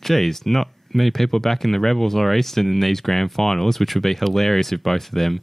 geez, not many people back in the Rebels or Eastern in these grand finals, which would be hilarious if both of them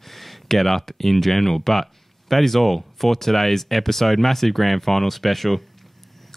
get up in general. But that is all for today's episode. Massive grand final special.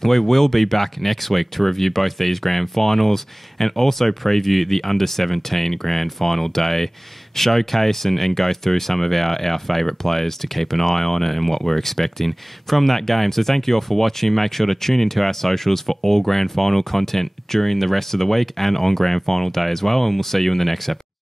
We will be back next week to review both these grand finals and also preview the under 17 grand final day showcase and, and go through some of our, our favourite players to keep an eye on and what we're expecting from that game. So, thank you all for watching. Make sure to tune into our socials for all grand final content during the rest of the week and on grand final day as well. And we'll see you in the next episode.